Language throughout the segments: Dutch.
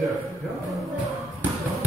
Yeah. yeah.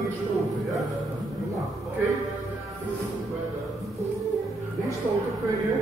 hier stoten, ja? Oké. Okay. Kun je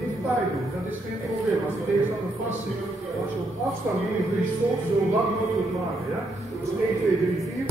dichtbij doen, dat is geen probleem. Als de vast zit, als je op afstand hier drie stoten zo lang mogelijk maken, ja? Dus 1, 2, 3, 4.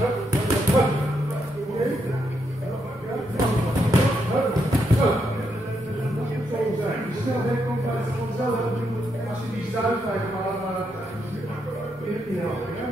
Hup, hup, hup. Oké. je Dat moet zo zijn. Die snelheid komt uit moet Als je die zuigheid maar, maar het niet helft, ja?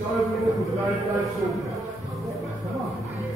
It's over with. Come on.